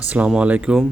আসসালামু আলাইকুম।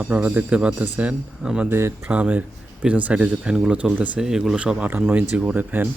আপনারা দেখতে পাচ্ছেন আমাদের ফার্মের পিছন সাইডে যে ফ্যানগুলো চলতেছে, এগুলো সব আটান্ন ইঞ্চি করে ফ্যান।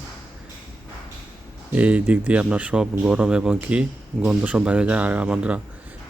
এই দিক দিয়ে আপনার সব গরম এবং কি গন্ধ সব বাইরে যায়। আর আমরা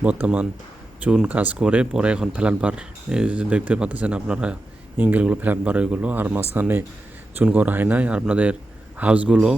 বর্তমান চুন কাজ করে পরে এখন ফ্ল্যাট বার, এই যে দেখতে পাচ্ছেন আপনারা ইঙ্গেলগুলো, ফ্ল্যাট বার ওইগুলো। আর মাঝখানে চুন করা হয় নাই। আর আপনাদের হাউসগুলো,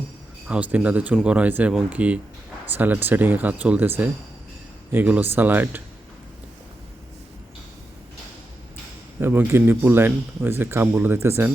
হাউস তিনটাতে চুন করা হয়েছে এবং কি স্যালাড সেটিংয়ের কাজ চলতেছে। এগুলো স্যালাড। এবং কি নিপুল লাইন, ওই যে কামগুলো দেখতেছেন,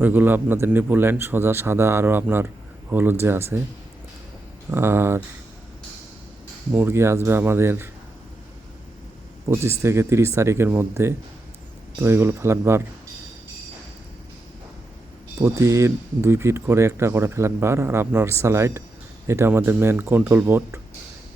ওইগুলো আপনাদের নিপুল লাইন, সোজা, সাদা আরও আপনার হলুদ যে আছে। আর মুরগি আসবে আমাদের পঁচিশ থেকে তিরিশ তারিখের মধ্যে। তো এগুলো ফ্ল্যাট বার প্রতি দুই ফিট করে একটা করে ফ্ল্যাট বার। আর আপনার স্যালাইড এটা আমাদের মেন কন্ট্রোল বোর্ড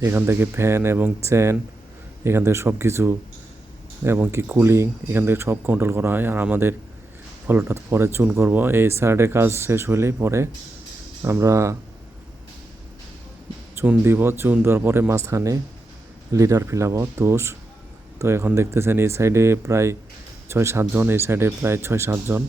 এখান থেকে ফ্যান এবং চেন এখান থেকে সব কিছু এবং কি কুলিং এখান থেকে সব কন্ট্রোল করা হয়। আর আমাদের ফলোটা পরে চুন করব। এই সাইডের কাজ শেষ হলেই পরে আমরা চুন দিব। চুন দেওয়ার পরে মাঝখানে লিটার ফিলাবো তোষ তো এখন দেখতেছেন এই সাইডে প্রায় ছয় সাতজন এই সাইডে প্রায় ছয় সাতজন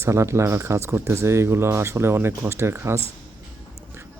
সালাড লাগার কাজ করতেছে। এগুলো আসলে অনেক কষ্টের কাজ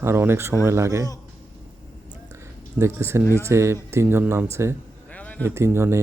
আর অনেক সময় লাগে। দেখতেছেন নিচে তিনজন নামছে। এই তিনজনে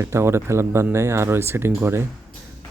একটা করে ফ্ল্যাট বার নেয় আর ওই সেটিং করে।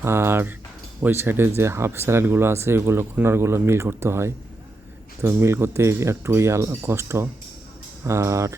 আর ওই সাইডে যে হাফ স্যালাডগুলো আছে এগুলো কর্নারগুলো মিল করতে হয়। তো মিল করতে একটু কষ্ট। আর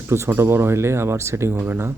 একটু ছোট বড় হইলে আবার সেটিং হবে না।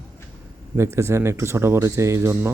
দেখতেছেন একটু ছোট বড় হয়েছে এই জন্য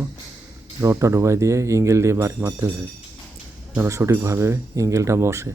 রডটা ঢুকাই দিয়ে ইঙ্গেল দিয়ে বাড়ি মারতেছে। যেন সঠিকভাবে ইঙ্গেলটা বসে।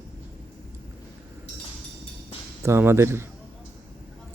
তো আমাদের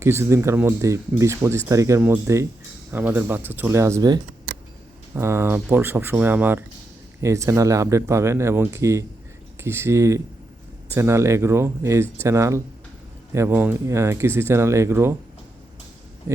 কিছুদিনকার মধ্যেই, বিশ পঁচিশ তারিখের মধ্যেই আমাদের বাচ্চা চলে আসবে। পর সবসময় আমার এই চ্যানেলে আপডেট পাবেন এবং কি কৃষি চ্যানেল এগ্রো, এই চ্যানেল এবং কৃষি চ্যানেল এগ্রো,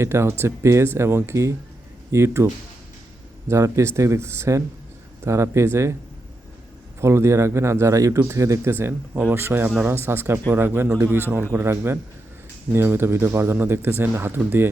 এটা হচ্ছে পেজ এবং কি ইউটিউব। যারা পেজ থেকে দেখতেছেন, তারা পেজে ফলো দিয়ে রাখবেন। আর যারা ইউটিউব থেকে দেখতেছেন, অবশ্যই আপনারা সাবস্ক্রাইব করে রাখবেন নোটিফিকেশন অন করে রাখবেন। নিয়মিত ভিডিও পাওয়ার জন্য দেখতেছেন হাতুর দিয়ে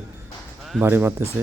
বাড়ি মারতেছে।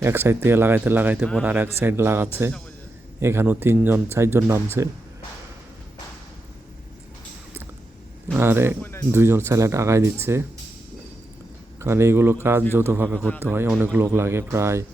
এক সাইড থেকে লাগাইতে লাগাইতে পর আর এক সাইড লাগাচ্ছে। এখানেও তিনজন, চারজন নামছে। আর দুইজন স্যালাড আগায় দিচ্ছে। কারণ এইগুলো কাজ যৌথভাবে করতে হয়। অনেক লোক লাগে, প্রায়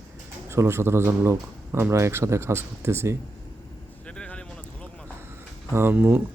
ষোলো, সতেরো জন লোক আমরা একসাথে কাজ করতেছি।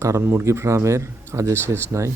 কারণ মুরগি ফার্মের কাজের শেষ নাই।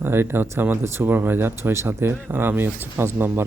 আর এটা হচ্ছে আমাদের সুপারভাইজার ছয় সাতের, আর আমি হচ্ছে পাঁচ নম্বর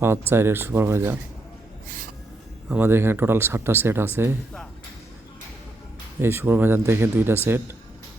পাঁচ চারের সুপারভাইজার। আমাদের এখানে টোটাল সাতটা সেট আছে। এই সুপারভাইজার দেখে দুইটা সেট।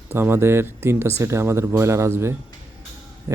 তো আমাদের তিনটা সেটে আমাদের ব্রয়লার আসবে।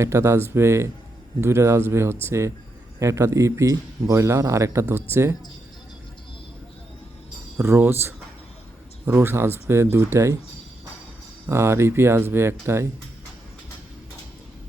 একটাতে আসবে, দুইটাতে আসবে হচ্ছে একটা ইপি ব্রয়লার আর একটাতে হচ্ছে রোজ। রোজ আসবে দুইটাই আর ইপি আসবে একটাই।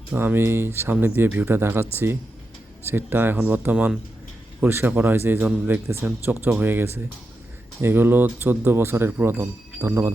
তো আমি সামনে দিয়ে ভিউটা দেখাচ্ছি। সেটটা এখন বর্তমান পরিষ্কার করা হয়েছে, এই জন্য দেখতেছেন চকচক হয়ে গেছে। এগুলো চোদ্দ বছরের পুরাতন। ধন্যবাদ